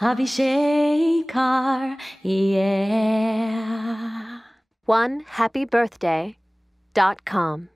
Avishekar, yeah. One happy birthday dot com.